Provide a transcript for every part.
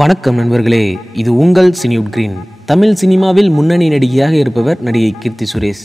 வணக்கம் நண்பர்களே இது உங்கள் சினிவுட் கிரீன். தமிழ் சினிமாவில் முன்னணி நடிகையாக இருப்பவர் நடிகை கீர்த்தி சுரேஷ்.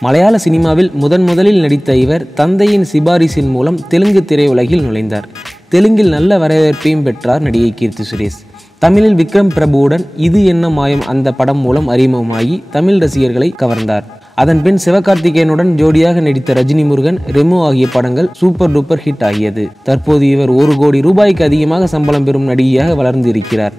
மலையாள சினிமாவில் முதன் முதலில் நடித்த இவர் தந்தையின் சிபாரிசின் மூலம் தெலுங்கு திரையுலகில் நுழைந்தார். தெலுங்கில் நல்ல வரவேற்பையும் பெற்றார் நடிகை கீர்த்தி சுரேஷ். தமிழில் விக்ரம் பிரபுவுடன் இது என்ன மாயம் அந்த படம் மூலம் அறிமுகமாகி தமிழ் ரசிகர்களை கவர்ந்தார். அதன் பின் சிவகார்த்திகேயனுடன் ஜோடியாக நடித்த ரஜினி முருகன் ரெமோ ஆகிய படங்கள் சூப்பர் டூப்பர் ஹிட் ஆகியது. தற்போது இவர் ஒரு கோடி ரூபாய்க்கு அதிகமாக சம்பளம் பெறும் நடிகையாக வளர்ந்து இருக்கிறார்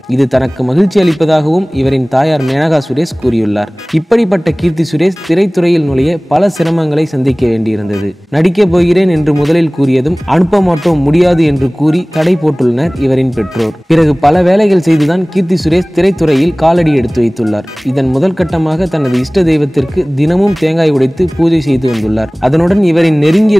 இது தனக்கு மகிழ்ச்சி அளிப்பதாகவும் இவரின் தாயார் மேனகா சுரேஷ் கூறியுள்ளார். இப்படிப்பட்ட கீர்த்தி சுரேஷ் திரைத்துறையில் நுழைய பல சிரமங்களை சந்திக்க வேண்டியிருந்தது. நடிக்கப் போகிறேன் என்று முதலில் கூறியதும் அனுப்ப மாட்டோம் முடியாது என்று கூறி தடை போட்டுள்ளனர் இவரின் பெற்றோர். பிறகு பல வேலைகள் செய்துதான் கீர்த்தி சுரேஷ் திரைத்துறையில் காலடி எடுத்து வைத்துள்ளார். இதன் முதல் கட்டமாக தனது இஷ்ட தெய்வத்திற்கு தினமும் தேங்காய் உடைத்து பூஜை செய்து வந்துள்ளார். அதனுடன் இவரின் நெருங்கிய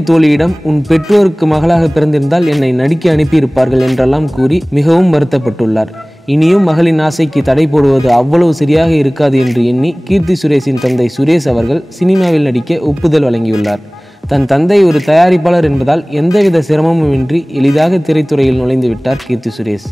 தோழியிடம் உன் பெற்றோருக்கு மகளாக பிறந்திருந்தால் என்னை நடிக்க அனுப்பியிருப்பார்கள் என்றெல்லாம் கூறி மிகவும் வருத்தப்பட்டுள்ளார். இனியும் மகளின் ஆசைக்கு தடை போடுவது அவ்வளவு சரியாக இருக்காது என்று எண்ணி கீர்த்தி சுரேஷின் தந்தை சுரேஷ் அவர்கள் சினிமாவில் நடிக்க ஒப்புதல் வழங்கியுள்ளார். தன் தந்தை ஒரு தயாரிப்பாளர் என்பதால் எந்தவித சிரமமுமின்றி எளிதாக திரைத்துறையில் நுழைந்து விட்டார் கீர்த்தி சுரேஷ்.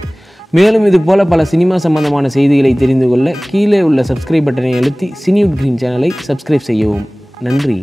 மேலும் இது போல பல சினிமா சம்பந்தமான செய்திகளை தெரிந்து கொள்ள கீழே உள்ள சப்ஸ்கிரைப் பட்டனை அழுத்தி சினியூட் கிரீன் சேனலை சப்ஸ்கிரைப் செய்யவும். நன்றி.